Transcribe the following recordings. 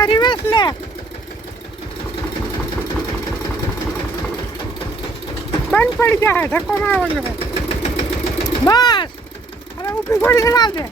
લે બંધ પડી જાય ધક્કો મારવાનો બસ અરે ઊભી ગોળી હલાવ દે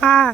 હા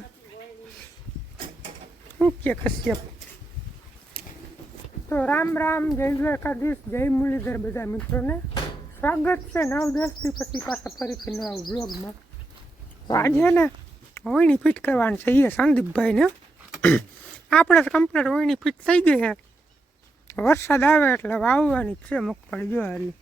મુખ્ય કશ્યપ તો રામ રામ જય દ્વારકાધીશ જય મુરલીધર બધા મિત્રોને સ્વાગત છે નવ દસથી પછી પાછા ફરીથી નવા વ્લોગમાં તો આજે ને હોયની ફિટ કરવાની છે એ સંદીપભાઈને. આપણે તો કમ્પ્લીટ હોયની ફિટ થઈ ગઈ છે. વરસાદ આવે એટલે વાવવાની છે મગફળી જો હારી.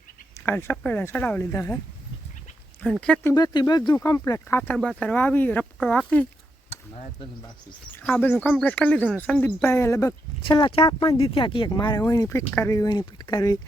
કાલે સફેડા ચડાવી લીધા છે. અને ખેતી બેતી બધું કમ્પ્લીટ ખાતર બાતર વાવી રપટો આપી. આ બધું કમ્પ્લીટ કરી લીધું ને સંદીપભાઈ લગભગ છેલ્લા ચાર પાંચ દી ત્યાં કે મારે વહીની ફિટ કરવી વહીની ફિટ કરવી.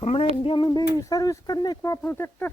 હમણાં એક દી અમે બે સર્વિસ કરી નાખ્યું આપણું ટ્રેક્ટર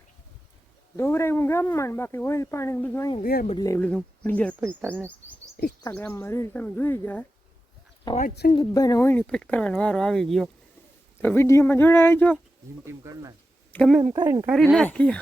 દોવરાયું ગામમાં ને બાકી ઓઇલ પાણી બધું અહીંયા ઘેર બદલાવી લીધું. બીજા ફિલ્ટરને ઇન્સ્ટાગ્રામમાં રીલ તમે જોઈ જાય તો આજ સંદીપભાઈને ઓયની ફિટ કરવાનો વારો આવી ગયો. તો વિડીયોમાં જોડાઈ જો ગમે એમ કરીને કરી નાખીએ.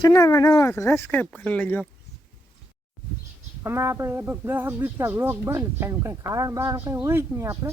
ચેનલમાં નવા તો સબસ્ક્રાઈબ કરી લેજો. હમણાં આપણે લગભગ દસ દિવસના વ્લોગ બંધ થાય કંઈ કારણ બારણ કંઈ હોય જ નહીં આપણે.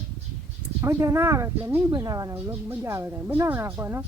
મજા ના આવે એટલે નહીં બનાવવાના વ્લોગ મજા આવે ત્યારે બનાવી નાખવાનો.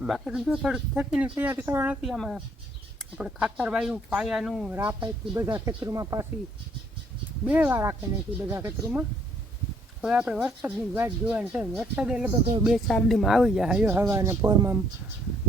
બાકી જો થોડીક ખેતીની તૈયારી કરવા નથી આમાં આપણે ખાતર વાયું, પાયાનું રાપ આપી બધા ખેતરોમાં પાછી બે વાર રાખી નાખી બધા ખેતરોમાં. હવે આપણે વરસાદની વાત જોવાની છે. વરસાદ એટલે બધો બે ચાર દીમાં આવી જાય હયો, હવા અને પોરમાં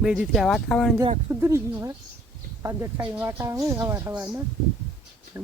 બે દીથી આ વાતાવરણ જરાક સુધરી ગયું હોય. વાદળછાયું વાતાવરણ હોય હવાર હવારમાં.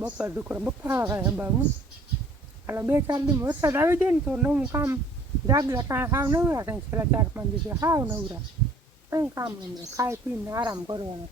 બપોર દુકડો બપોર થાય હબાનું એટલે બે ચાર દિન વરસાદ આવી જાય ને તો નવું કામ જાગ્યા કાંઈ હાવ નવરા થાય. છેલ્લા ચાર પાંચ દિવસે હાવ નવરા. કંઈ કામ નહીં ખાઈ પીને આરામ કરવાનો.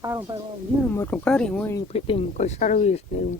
સારું સારું ઝીણું મોટું કરી હોયની ફિટિંગ કોઈ સર્વિસ ને એવું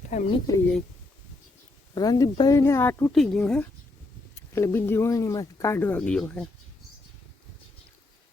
ટાઈમ નીકળી જાય. રણદીપભાઈને આ તૂટી ગયું હે, એટલે બીજી વણીમાંથી કાઢવા ગયો હે.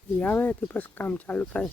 એ આવે તો પછી કામ ચાલુ થાય.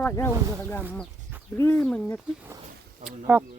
મારવા જવું છે ગામમાં મને નથી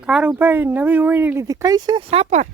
કારુભાઈ નવી હોળી લીધી કઈ છે સાપર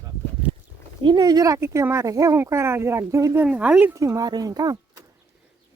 એને જરાક કે મારે હે હું કરા જરાક જોઈ દે ને હાલી થયું મારે અહીં કામ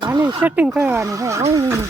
આને સેટિંગ કરવાની હે હોળીની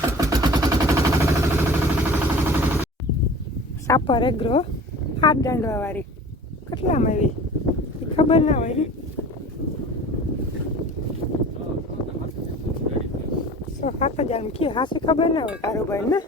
સાપર એગ્રો, હાથ દાંડવા વાળી. કેટલામાં આવી? ખબર ના હોય ને સો સાત હજાર કે હાસી ખબર ના હોય કારુભાઈ ને?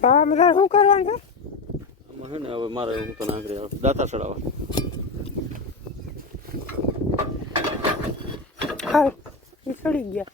તો આમ બધા શું કરવાનું છે? મને ને હવે મારે હું તો નાગરી આવે. દાતા ચડાવવા. હાલ એ ચડી ગયા.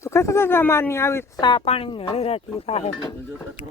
તો કહેતો હતો અમારની આવી સા પાણી ને હળેરાટી થાય જોતા ખરો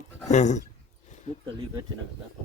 મુક્ત લી બેઠી નાખે દાતા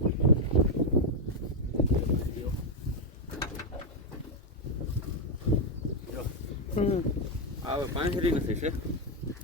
હમ. આવે પાંચરી નથી છે?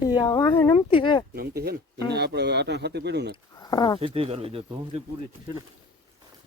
એ આ વાહે નમતી છે. નમતી છે ને? એને આપણે હવે આટા હાથે પડ્યું ને? હા. સીધી કરવી જો ધોરી પૂરી છે ને?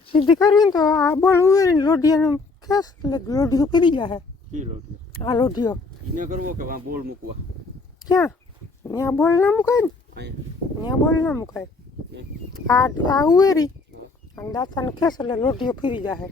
સીધી કરવી ને તો આ બોલ ઉવેરીને લોઢિયાનું ખેસ એટલે લોઢિયો કરી જાય કી લોટી આ લોઢિયો. એને કરવો કે આ બોલ મૂકવા? ક્યાં? ત્યાં બોલ ના મુકાય ને? અહીંયા. ત્યાં બોલ ના મુકાય. એ. આ આ ઉવેરી. અને દાંતાને ખેસ એટલે લોઢિયો ફરી જાય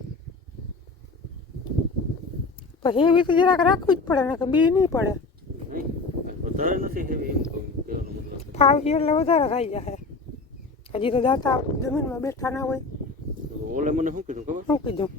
પછી એવી તો જરાક રાખવી જ પડે ને કે બી નહીં પડે. નહીં વધારે નથી હેવી એમ કહું કહેવાનો મતલબ ફાવી એટલે વધારે થઈ જાય હજી તો દાંતા જમીનમાં બેઠા ના હોય તો ઓલે મને શું કીધું ખબર શું કીધું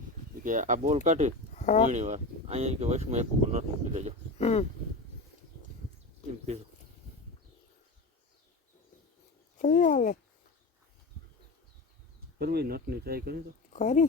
કે આ બોલ કાઢી હા. ઘણી વાર અહીંયા કે વચમાં એક ઉપર નટ મૂકી દેજો હમ એમ કીધું નહીં હાલે કરવી નટની ટ્રાય કરી તો કરી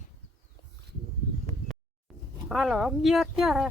હાલો અગિયાર ક્યાં હે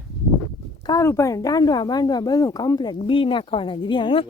કારું ભાઈ દાંડવા બાંડવા બધું કમ્પ્લેટ બી નાખવાના જ રહ્યા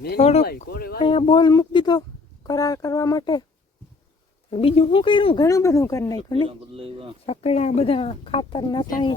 થોડોક અહીંયા બોલ મૂકી દીધો કરાર કરવા માટે. બીજું શું કર્યું? ઘણું બધું કરી નાખ્યું ને સકડા બધા ખાતર નાખાય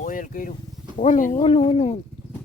ઓલું ઓલું ઓલું.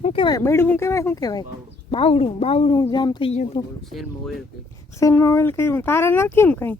શું કહેવાય? બેડવું કહેવાય? શું કહેવાય? બાવડું બાવડું જામ થઈ ગયું હતું. સેલમાં ઓઇલ કર્યું? તારે નથી એમ કંઈ?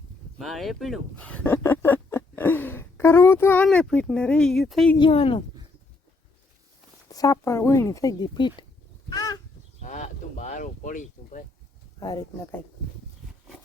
કરવું તો આને ફિટ ને રહી ગયું થઈ ગયું આનું. સાપર ઉઈણી થઈ ગઈ ફીટ હા તું બારો પડી તું ભાઈ. આ રીતના કાંઈક.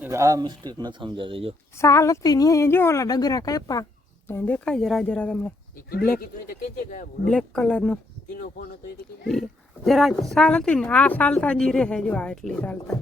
એક આ મિસ્ટેક ન સમજાતી જો. સાલ હતી ને અહીંયા જો ઓલા ડગરા કાપ્યા. અહીં દેખાય જરા જરા તમને. બ્લેક કીધું એ તો કેજે કે આ બ્લેક કલરનું તીનો ફોન હતો એ તો કેજે. જરા સાલ હતી ને આ સાલ તાજી રહે જો આ એટલી ચાલતા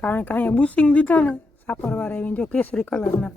કારણ કે અહીંયા બુશિંગ દીધા ને સાપરવાળા એવી જો કેસરી કલરના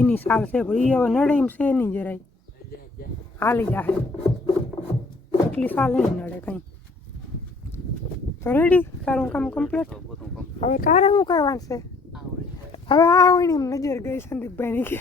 એની સાલ છે પણ એ હવે નડે એમ છે નહીં જરાય. હાલી જાહે. એટલી સાલ નહીં નડે કંઈ. તો રેડી તારું કામ કમ્પ્લીટ હવે તારે શું કરવાનું છે? હવે આ વણી નજર ગઈ સંદીપભાઈની કે.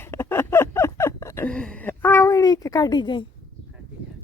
આ વણી કે કાઢી જાય.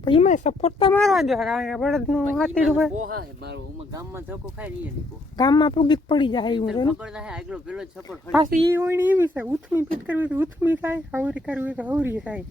તો એમાં સપોર્ટ તો મારવા જો કારણ કે બળદનું હાથીડું હોય. પોહા હે મારો ઉમાં ગામમાં પૂગી પડી જાય એવું પાછી એ વણી એવી છે ઉથમી પીટ કરવી તો ઉથમી થાય હવરી કરવી તો હવરી થાય.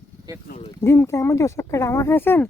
જેમ કે આમાં જો સકડા વાહે છે ને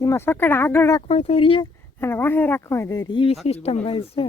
એમાં સકડ આગળ રાખવો તો રીએ અને વાહે રાખવો તો એવી સિસ્ટમ વાઇઝ છે.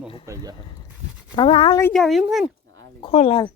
હવે આ લઈ જાવ એમ છે ને? ખોલ હાલ.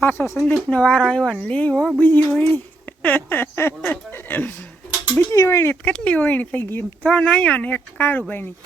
પાછો સંદીપનો વારો આવ્યો ને લઈ હો બીજી વણી બીજી ઓયણી કેટલી ઓયણી થઈ ગઈ ત્રણ અહીંયા ને એક કારુભાઈની.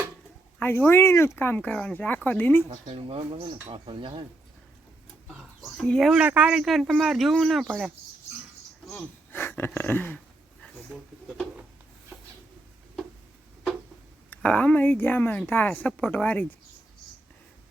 આજ વણીનું જ કામ કરવાનું છે આખો દીની એવડા કારીગર તમારે જોવું ના પડે. હવે આમાં ઈ જ આમાં થાય સપોર્ટ વાળી જ.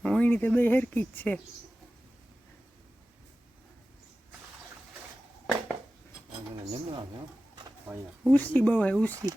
વણી તો બે હરકી જ છે. ઉસી બહુ હે, ઉસી.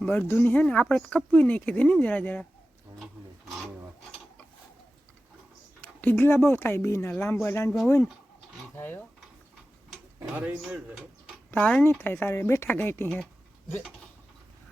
બળદુની હે ને, આપણે તો કપવી નાખી હતી ને જરા જરા. ઢીગલા બહુ થાય બીના, લાંબા દાંડવા હોય ને. તારે નહીં થાય તારે બેઠા ગાઈટી હે.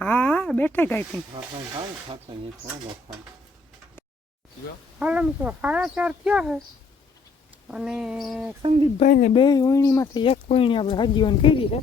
હા બેઠા ગાઈટી હાલો મિત્રો સાડા ચાર થયા હે. અને સંદીપભાઈને બે ઓયણીમાંથી એક ઓયણી આપણે હજીવન કરી છે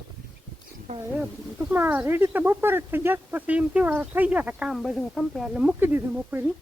ટૂંકમાં રેડી તો બપોરે જ થઈ ગયા પછી એમ કેવા થઈ જશે કામ બધું કમ્પ્લીટ એટલે મૂકી દીધું બપોરી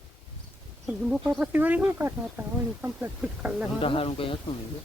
બપોર પછી વળી શું કરતા હતા વણી કમ્પ્લીટ ફિટ કરી લેવાનું.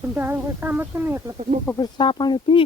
કંઈ કામ હતું નહીં એટલે પછી બપોર પછી ચા પાણી પી.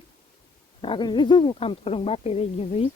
આગળ લીધું હતું કામ થોડું બાકી રહી ગયું હતું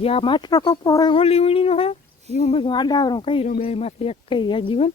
જે આ માટલો ટોપો હોય ઓલી વીણીનો હોય એવું બધું આડાવરું કર્યું બે માંથી એક કરી આ જીવન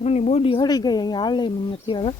એની બોડી હળી ગઈ અહીંયા હાલે નથી હવે.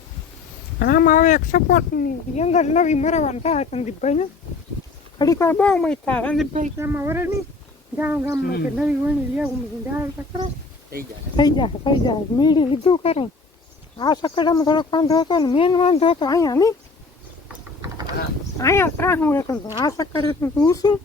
આમ હવે એક સપોર્ટની યંગર નવી મરવાનું થાય સંદીપભાઈને. ઘડીક વાર બહુ મજ થાય. સંદીપભાઈ કે આમાં વરે નહીં. ગામ ગામમાં કે નવી વણી લેવું મેં કીધું કરો. થઈ જાય. થઈ જાય થઈ જાય. મીડી લીધું કરું આ સકડામાં થોડોક વાંધો હતો ને મેન વાંધો હતો અહીંયા નહીં. અહીંયા રહેતું હતું આ સકર રહેતું તું ઊંચું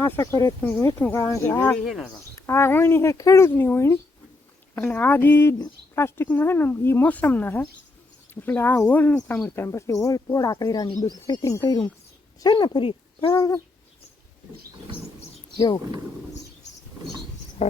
આ રહેતું હતું મીઠું કારણ કે આ ઈ હે ને તો. આ હોયણી છે ખેડૂતની હોયણી. અને આ જે પ્લાસ્ટિકના છે ને એ મોસમના છે. એટલે આ હોલ કામ મળતા પછી હોલ પોળા કર્યા ને બધું સેટિંગ કર્યું. છે ને ફરી? બરાબર? જેવું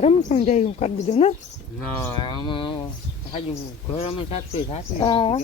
રમતું જાય હું કરી દીધું ને? ના આમાં ઘર અમે સાચું સાચું હા.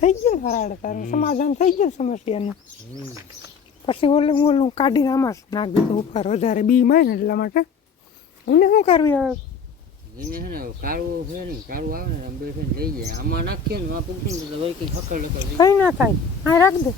થઈ ગયું ને હરાડે તારું સમાધાન થઈ ગયું સમસ્યાનું. પછી ઓલું ઓલું કાઢીને આમાં નાખ દીધું ઉપર. વધારે બી માં ને એટલા માટે. એને શું કરવી હવે? એને છે ને કાળું છે ને કાળું આવે ને બે છે લઈ જાય. આમાં નાખીએ ને આ તો કઈ થાય. આ રાખ દે.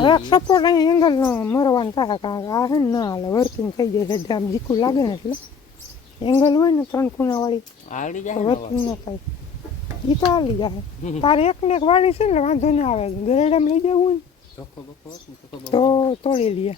હવે સપોર્ટ અહીંયા એંગલ નો મરવાનું થાય. કારણ આ છે ને ના હાલે. વર્કિંગ થઈ જાય છે આમ જીકું લાગે ને એટલે. એંગલ હોય ને ત્રણ ખૂણા વાળી વર્કિંગ ન થાય. એ તો આવી જાય તારે એક ને એક વાળી છે ને વાંધો ના આવે. ગરેડામાં લઈ જવું ને. તો તોડી લઈએ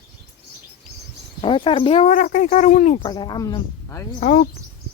હવે તાર બે વરા કઈ કરવું નહીં પડે આમ નામ. હાલી હવે.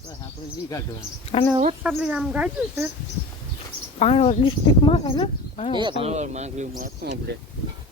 બસ આપણે જી કાઢવાનું. અને વરસાદની આમ ગાજ્યું છે. ભાણવડ ડિસ્ટ્રિક્ટમાં છે ને?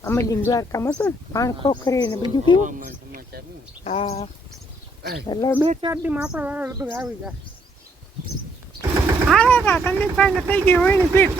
અમે જેમ દ્વારકામાં હતું ને પાણ ખોખરી ને બીજું કેવું હા. એટલે બે ચાર દીમાં આપણો વાળો લગભગ આવી જશે હાલો હતા કંદીકભાઈને થઈ ગઈ હોય ને ફીટ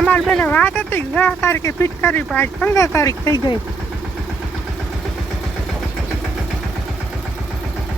અમારે બેને વાત હતી દસ તારીખે ફીટ કરી પણ પંદર તારીખ થઈ ગઈ.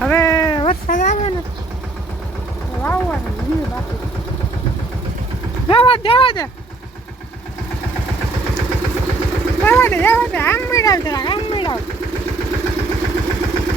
હવે વરસાદ આવે ને વાવવાનું બાકી. જવા દે જવા દે. જવા દે આમ મેળાવ જરા આમ મેળાવ.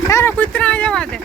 તારા કૂતરા જવા દે.